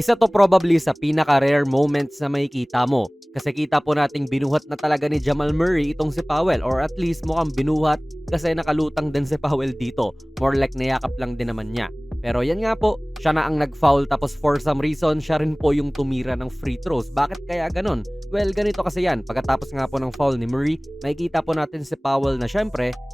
Isa to probably sa pinaka-rare moments na makikita mo. Kasi kita po nating binuhat na talaga ni Jamal Murray itong si Powell or at least mukhang binuhat kasi nakalutang din si Powell dito. More like nayakap lang din naman niya. Pero yan nga po, siya na ang nag-foul tapos for some reason siya rin po yung tumira ng free throws. Bakit kaya ganun? Well, ganito kasi yan. Pagkatapos nga po ng foul ni Murray, makikita po natin si Powell na syempre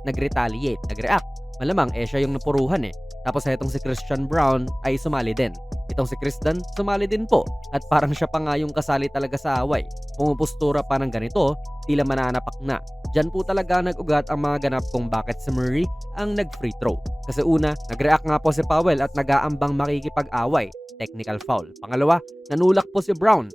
nag-retaliate, nag-react. Malamang eh siya yung napuruhan eh. Tapos itong si Christian Brown ay sumali din. Itong si Chris Dunn, sumali din po. At parang siya pa nga yung kasali talaga sa away. Pumupustura pa ng ganito, tila mananapak na. Diyan po talaga nag-ugat ang mga ganap kung bakit si Murray ang nag-free throw. Kasi una, nag-react nga po si Powell at nag-aambang makikipag-away. Technical foul. Pangalawa, nanulak po si Brown.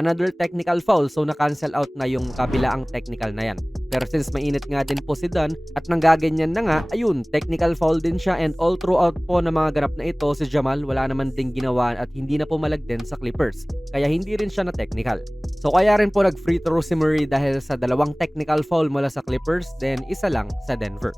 Another technical foul so na-cancel out na yung kabilaang technical na yan. Pero since mainit nga din po si Dunn at nanggaganyan na nga, ayun, technical foul din siya and all throughout po ng mga ganap na ito, si Jamal wala naman ding ginawa at hindi na pumalag din sa Clippers. Kaya hindi rin siya na technical. So kaya rin po nag-free throw si Murray dahil sa dalawang technical foul mula sa Clippers, then isa lang sa Denver.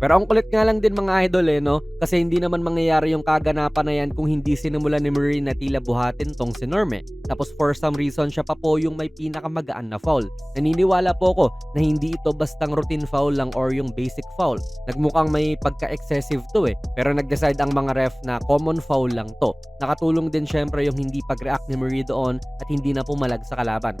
Pero ang kulit nga lang din mga idol eh, no? Kasi hindi naman mangyayari yung kaganapan na yan kung hindi sinimulan ni Murray na tila buhatin tong si Norme. Tapos for some reason, siya pa po yung may pinakamagaan na foul. Naniniwala po ko na hindi ito bastang routine foul lang or yung basic foul. Nagmukhang may pagka-excessive to eh. Pero nag-decide ang mga ref na common foul lang to. Nakatulong din syempre yung hindi pag-react ni Murray doon at hindi na pumalag sa kalaban.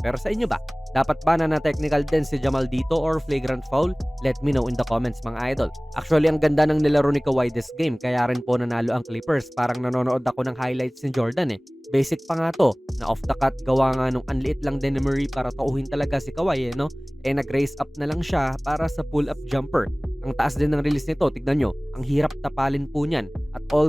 Pero sa inyo ba? Dapat ba na na-technical din si Jamal dito or flagrant foul? Let me know in the comments mga idol. Actually, ang ganda ng nilaro ni Kawhi this game, kaya rin po nanalo ang Clippers. Parang nanonood ako ng highlights ni Jordan eh. Basic pa nga to, na off the cut gawa nga nung anliit lang din ni Murray para tauhin talaga si Kawhi eh, no? Eh nag-raise up na lang siya para sa pull-up jumper. Ang taas din ng release nito, tignan nyo, ang hirap tapalin po niyan. At all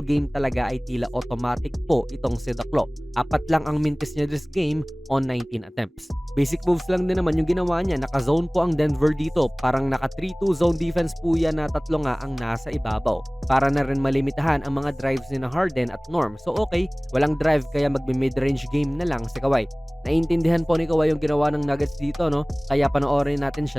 game talaga ay tila automatic po itong si Daklo. Apat lang ang mintis niya this game on 19 attempts. Basic moves lang din naman yung ginawa niya. Naka-zone po ang Denver dito. Parang naka 3-2 zone defense po yan na tatlo nga ang nasa ibabaw. Para na rin malimitahan ang mga drives ni na Harden at Norm. So okay, walang drive kaya magbe-mid-range game na lang si Kawhi. Naiintindihan po ni Kawhi yung ginawa ng Nuggets dito no, kaya panoorin natin siya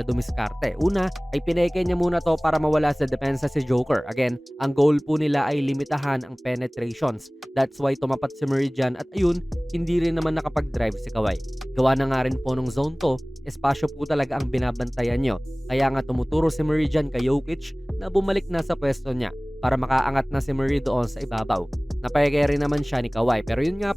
dumiskarte. Una ay pineke niya muna to para mawala sa depensa si Joker. Again, ang goal po nila ay limitahan ang penetrations. That's why tumapat si Murray dyan at ayun, hindi rin naman nakapag-drive si Kawhi. Gawa na nga rin po nung zone to, espasyo po talaga ang binabantayan nyo. Kaya nga tumuturo si Murray dyan kay Jokic na bumalik na sa pwesto niya para makaangat na si Murray doon sa ibabaw. Napayagay naman siya ni Kawhi. Pero yun nga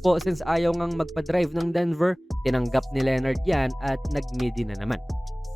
po, since ayaw ngang magpa-drive ng Denver, tinanggap ni Leonard yan at nag-midi na naman.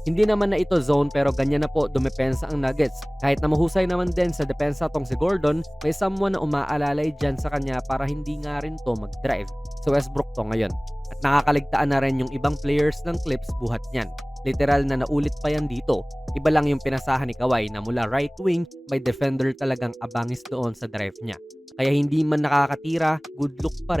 Hindi naman na ito zone pero ganyan na po dumepensa ang Nuggets. Kahit na mahusay naman din sa depensa tong si Gordon, may someone na umaalalay dyan sa kanya para hindi nga rin to mag-drive. So Westbrook to ngayon. At nakakaligtaan na rin yung ibang players ng Clips buhat niyan. Literal na naulit pa yan dito. Iba lang yung pinasahan ni Kawhi na mula right wing, may defender talagang abangis doon sa drive niya. Kaya hindi man nakakatira, good look pa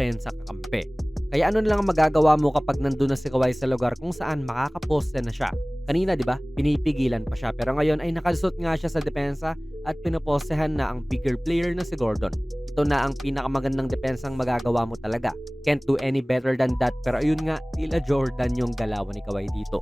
rin sa kakampi. Kaya ano lang ang magagawa mo kapag nandun na si Kawhi sa lugar kung saan makakaposte na siya. Kanina 'di ba? Pinipigilan pa siya pero ngayon ay nakalusot nga siya sa depensa at pinopostehan na ang bigger player na si Gordon. Ito na ang pinakamagandang depensang magagawa mo talaga. Can't do any better than that pero ayun nga, tila Jordan yung galawan ni Kawhi dito.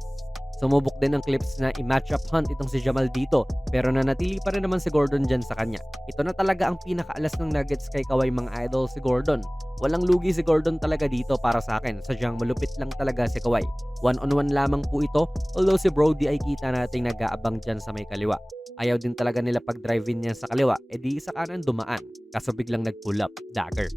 Sumubok din ng clips na i-match up hunt itong si Jamal dito pero nanatili pa rin naman si Gordon dyan sa kanya. Ito na talaga ang pinakaalas ng Nuggets kay Kawhi mga idol si Gordon. Walang lugi si Gordon talaga dito para sa akin. Sadyang malupit lang talaga si Kawhi. One-on-one lamang po ito although si Brody ay kita nating nag-aabang dyan sa may kaliwa. Ayaw din talaga nila pag-drive-in niya sa kaliwa, edi sa kanan dumaan. Kaso biglang nag-pull up, dagger.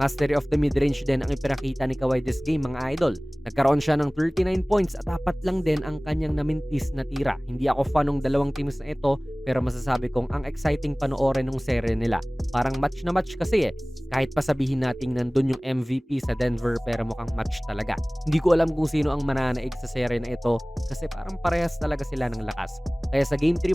Mastery of the mid-range din ang ipinakita ni Kawhi this game mga idol. Nagkaroon siya ng 39 points at apat lang din ang kanyang namintis na tira. Hindi ako fan ng dalawang teams na ito pero masasabi kong ang exciting panoorin ng serye nila. Parang match na match kasi eh. Kahit pa sabihin nating nandun yung MVP sa Denver pero mukhang match talaga. Hindi ko alam kung sino ang mananaig sa serye na ito kasi parang parehas talaga sila ng lakas. Kaya sa Game 3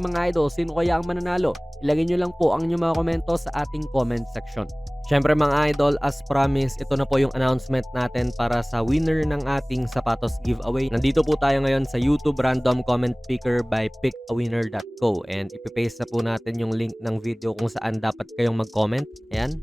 mga idol, sino kaya ang mananalo? Ilagay nyo lang po ang inyong mga komento sa ating comment section. Siyempre mga idol, as promised, ito na po yung announcement natin para sa winner ng ating sapatos giveaway. Nandito po tayo ngayon sa YouTube random comment picker by pickawinner.co and ipipaste na po natin yung link ng video kung saan dapat kayong mag-comment. Ayan,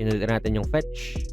pinulit natin yung fetch.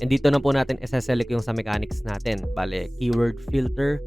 And dito na po natin isa-select yung sa mechanics natin. Bale, keyword filter.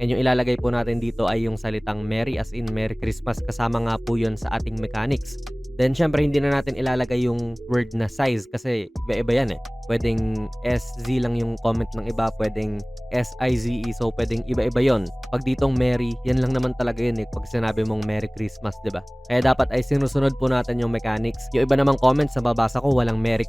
And yung ilalagay po natin dito ay yung salitang Merry as in Merry Christmas kasama nga po yun sa ating mechanics. Then syempre hindi na natin ilalagay yung word na size kasi iba-iba yan eh. Pwedeng SZ lang yung comment ng iba, pwedeng S-I-Z-E, so pwedeng iba-iba yon. Pag ditong Merry, yan lang naman talaga yun eh pag sinabi mong Merry Christmas, di ba? Kaya dapat ay sinusunod po natin yung mechanics. Yung iba namang comments na babasa ko, walang Merry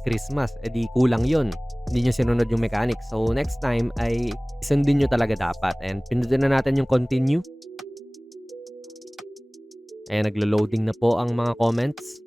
Christmas, edi kulang yun. Hindi nyo sinunod yung mechanics. So next time ay sundin nyo talaga dapat. And pindutin na natin yung continue. Ayan, naglo-loading na po ang mga comments.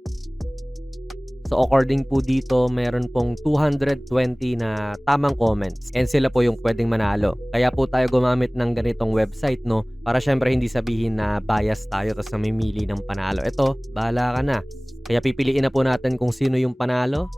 So according po dito, meron pong 220 na tamang comments and sila po yung pwedeng manalo. Kaya po tayo gumamit ng ganitong website no para syempre hindi sabihin na bias tayo tapos namimili ng panalo. Ito, bahala ka na. Kaya pipiliin na po natin kung sino yung panalo.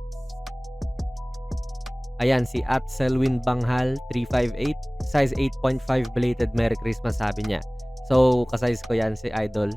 Ayan, si at Selwyn Banghal 358, size 8.5 belated Merry Christmas sabi niya. So, kasize ko yan si Idol.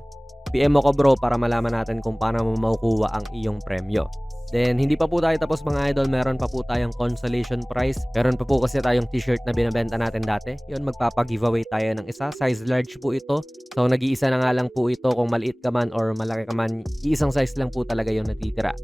PM mo ko bro para malaman natin kung paano mo makukuha ang iyong premyo. Then, hindi pa po tayo tapos mga idol. Meron pa po tayong consolation prize. Meron pa po kasi tayong t-shirt na binabenta natin dati. Yun, magpapag-giveaway tayo ng isa. Size large po ito. So, nag-iisa na nga lang po ito kung maliit ka man or malaki ka man. Iisang size lang po talaga yung natitira.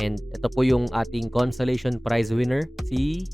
And ito po yung ating consolation prize winner. Si...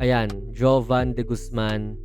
Ayan, Jovan de Guzman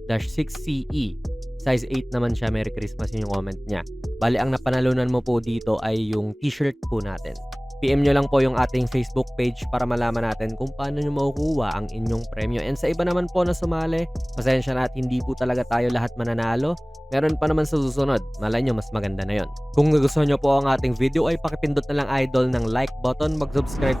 dash 6CE. Size 8 naman siya. Merry Christmas yun yung comment niya. Bali, ang napanalunan mo po dito ay yung t-shirt po natin. PM nyo lang po yung ating Facebook page para malaman natin kung paano nyo makukuha ang inyong premyo. And sa iba naman po na sumali, pasensya na at hindi po talaga tayo lahat mananalo. Meron pa naman sa susunod. Malay nyo, mas maganda na yon. Kung nagustuhan nyo po ang ating video ay pakipindot na lang idol ng like button. Mag-subscribe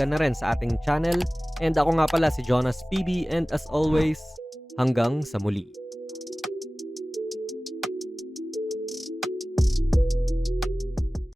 ka na rin sa ating channel. And ako nga pala si Jonas PB and as always, hanggang sa muli.